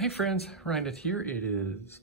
Hey friends, Ryan here. It is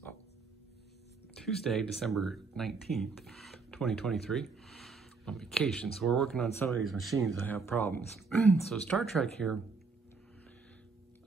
Tuesday, December 19th, 2023. On vacation, so we're working on some of these machines that have problems. so Star Trek here,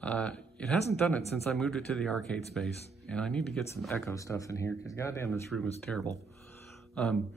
uh, it hasn't done it since I moved it to the arcade space, and I need to get some echo stuff in here because goddamn this room is terrible. Um,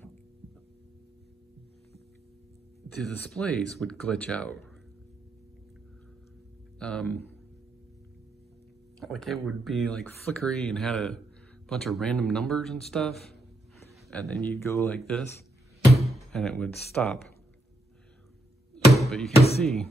the displays would glitch out. Um, like it would be like flickery and had a bunch of random numbers and stuff. And then you'd go like this and it would stop. But you can see,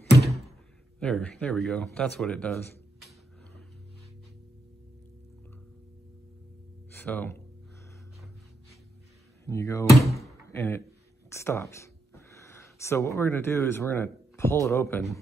there, there we go. That's what it does. So you go and it stops. So what we're gonna do is we're gonna pull it open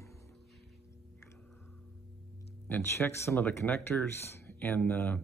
and check some of the connectors and uh,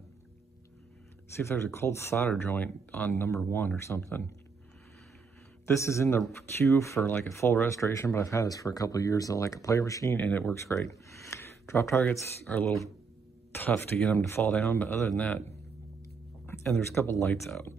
see if there's a cold solder joint on number one or something. This is in the queue for like a full restoration, but I've had this for a couple years, like a player machine, and it works great. Drop targets are a little tough to get them to fall down, but other than that, and there's a couple lights out.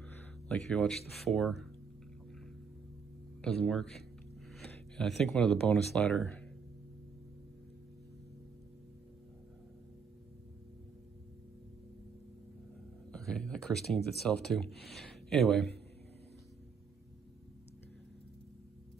Like if you watch the four, doesn't work. And I think one of the bonus ladder Okay, that Christine's itself too. Anyway.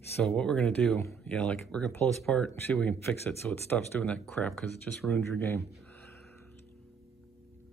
So what we're gonna do, yeah, like we're gonna pull this apart, and see if we can fix it so it stops doing that crap because it just ruins your game.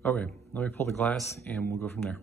Okay, let me pull the glass and we'll go from there.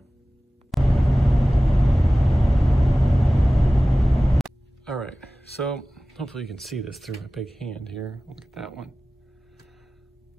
All right, so hopefully you can see this through my big hand here. Look at that one.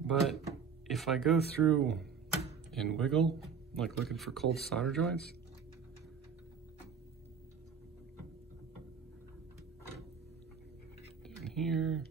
But if I go through and wiggle, like looking for cold solder joints. Down here,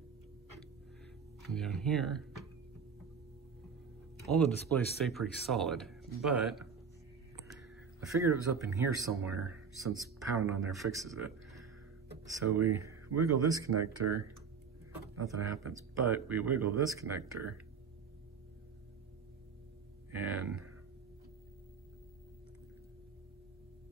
and down here. All the displays stay pretty solid, but I figured it was up in here somewhere since pounding on there fixes it. So we wiggle this connector, nothing happens, but we wiggle this connector and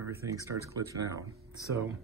everything starts glitching out. So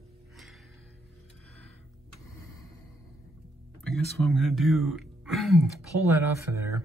I guess what I'm gonna do, pull that off of there,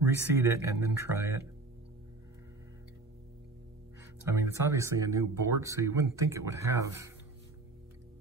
reseat it, and then try it. I mean, it's obviously a new board, so you wouldn't think it would have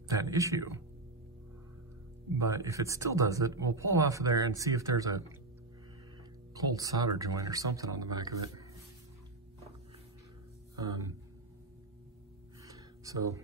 that issue. But if it still does it, we'll pull off of there and see if there's a cold solder joint or something on the back of it. Um, so,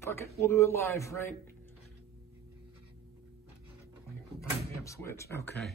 fuck it, we'll do it live, right? Damn switch, okay.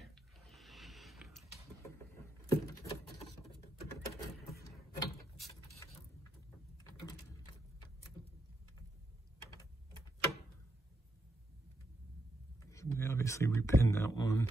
We obviously repin that one.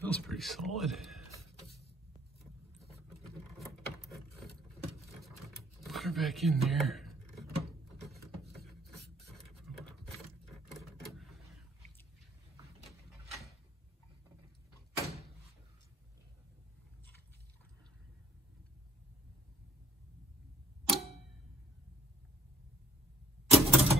Feels pretty solid. Her back in there.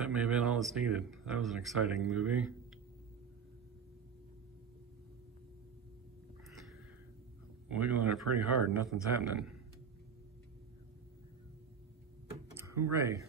That may have been all that's needed. That was an exciting movie. Wiggling it pretty hard, nothing's happening. Hooray.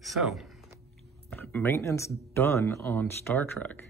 So, maintenance done on Star Trek.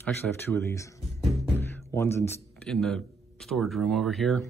Actually, I actually have two of these. One's in, in the storage room over here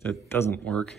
that doesn't work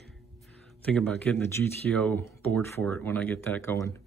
thinking about getting the GTO board for it when I get that going.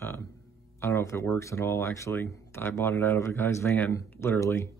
Um, I don't know if it works at all, actually. I bought it out of a guy's van, literally.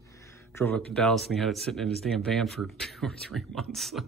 drove up to Dallas and he had it sitting in his damn van for two or three months. So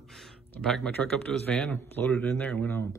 I backed my truck up to his van, loaded it in there and went home.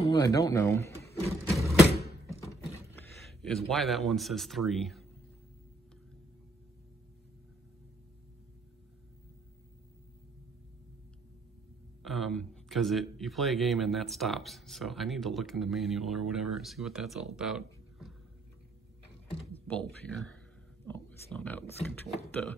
what I don't know is why that one says three. Because it you play a game and that stops. So I need to look in the manual or whatever and see what that's all about. Bulb here. Oh, it's not out, it's controlled. Duh.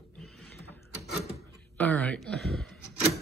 All right. Let's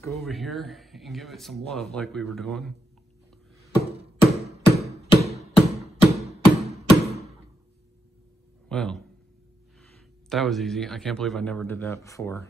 go over here and give it some love like we were doing. Well, that was easy. I can't believe I never did that before.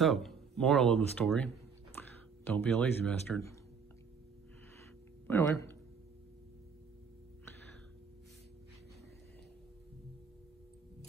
So, moral of the story, don't be a lazy bastard. Anyway.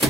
See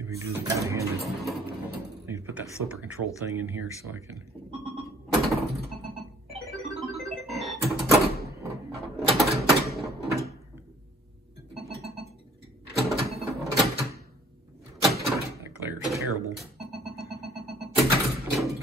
if we can do this one-handed. I need to put that flipper control thing in here so I can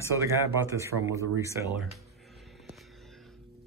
So the guy I bought this from was a reseller.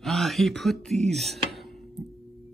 Uh, he put these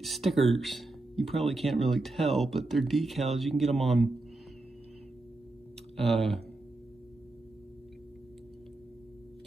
stickers. You probably can't really tell, but they're decals. You can get them on uh,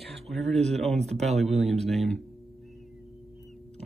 God, whatever it is that owns the Bally Williams name.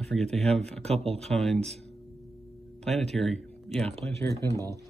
I forget, they have a couple kinds. Planetary, yeah, Planetary Pinball.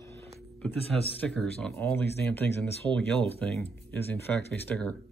But this has stickers on all these damn things, and this whole yellow thing is in fact a sticker.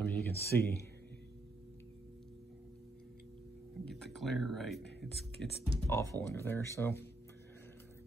I mean, you can see, get the glare right. It's, it's awful under there, so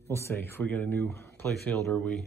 we'll see if we get a new playfield or we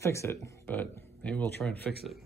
fix it, but maybe we'll try and fix it.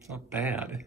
It's not bad.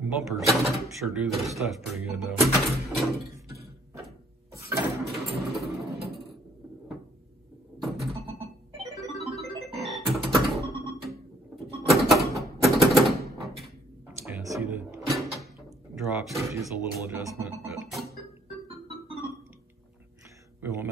Bumpers sure do their stuff pretty good though.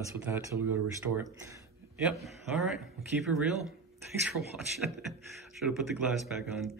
Mess with that till we go to restore it. Yep, all right, we'll keep it real. Thanks for watching. Should have put the glass back on.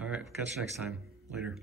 All right, catch you next time. Later.